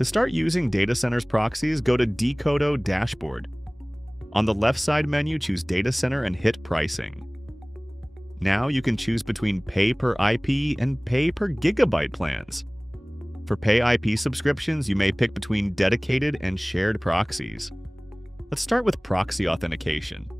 To start using data centers proxies, go to Decodo Dashboard. On the left side menu, choose Data Center and hit Pricing. Now you can choose between pay per IP and pay per gigabyte plans. For pay IP subscriptions, you may pick between dedicated and shared proxies. Let's start with proxy authentication.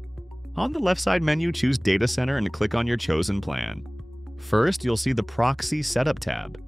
On the left side menu, choose Data Center and click on your chosen plan. First, you'll see the Proxy Setup tab.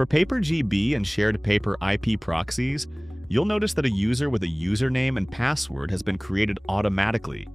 For pay per GB and shared pay per IP proxies, you'll notice that a user with a username and password has been created automatically.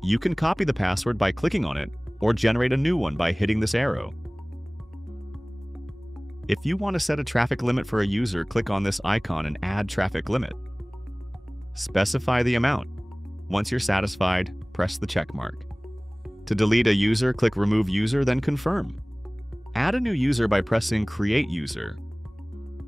You can copy the password by clicking on it, or generate a new one by hitting this arrow. If you want to set a traffic limit for a user, click on this icon and add traffic limit. Specify the amount. Once you're satisfied, press the check mark. To delete a user, click Remove User, then Confirm. Add a new user by pressing Create User.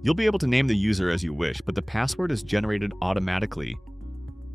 You'll be able to name the user as you wish, but the password is generated automatically.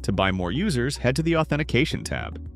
To buy more users, head to the Authentication tab.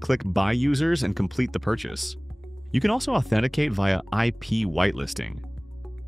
Click Buy Users and complete the purchase. You can also authenticate via IP whitelisting.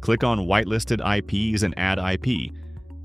Click on Whitelisted IPs and add IP,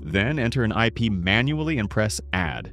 then enter an IP manually and press Add.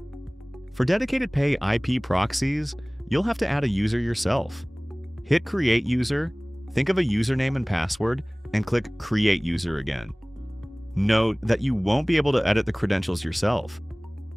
For dedicated pay IP proxies, you'll have to add a user yourself. Hit Create User, think of a username and password, and click Create User again. Note that you won't be able to edit the credentials yourself.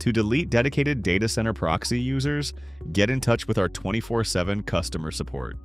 To delete dedicated data center proxy users, get in touch with our 24-7 customer support.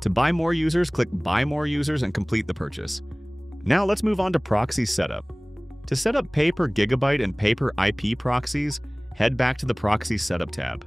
To buy more users, click Buy More Users and complete the purchase. Now let's move on to proxy setup. To set up pay per gigabyte and pay per IP proxies, head back to the Proxy Setup tab.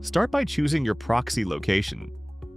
Start by choosing your proxy location.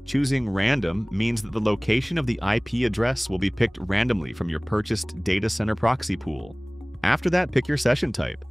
Choosing random means that the location of the IP address will be picked randomly from your purchased data center proxy pool. After that, pick your session type.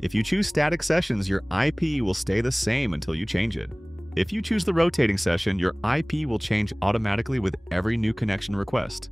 If you choose static sessions, your IP will stay the same until you change it. If you choose the rotating session, your IP will change automatically with every new connection request.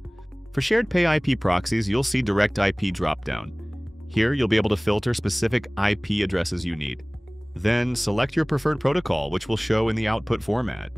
For shared pay IP proxies, you'll see Direct IP dropdown. Here, you'll be able to filter specific IP addresses you need. Then, select your preferred protocol, which will show in the output format.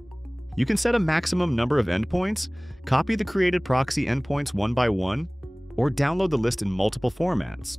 You can set a maximum number of endpoints, copy the created proxy endpoints one by one, or download the list in multiple formats.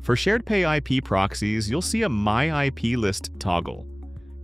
For shared pay IP proxies, you'll see a My IP list toggle.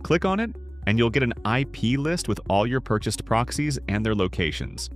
Click on it, and you'll get an IP list with all your purchased proxies and their locations.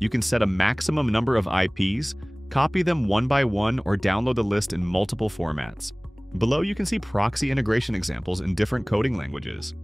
You can set a maximum number of IPs, copy them one by one, or download the list in multiple formats. Below you can see proxy integration examples in different coding languages.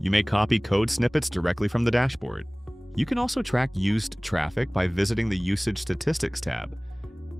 You may copy code snippets directly from the dashboard. You can also track used traffic by visiting the Usage Statistics tab.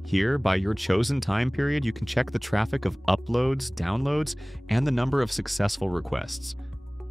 Here, by your chosen time period, you can check the traffic of uploads, downloads, and the number of successful requests.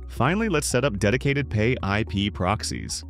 Finally, let's set up dedicated pay IP proxies.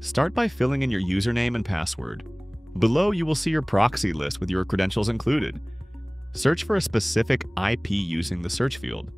Start by filling in your username and password. Below, you will see your proxy list with your credentials included. Search for a specific IP using the search field.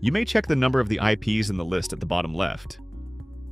You may check the number of the IPs in the list at the bottom left.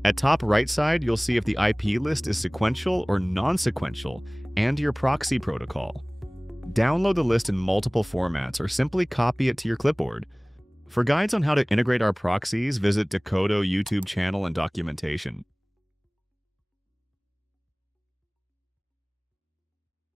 At top right side, you'll see if the IP list is sequential or non-sequential and your proxy protocol. Download the list in multiple formats or simply copy it to your clipboard. For guides on how to integrate our proxies, visit Decodo YouTube channel and documentation.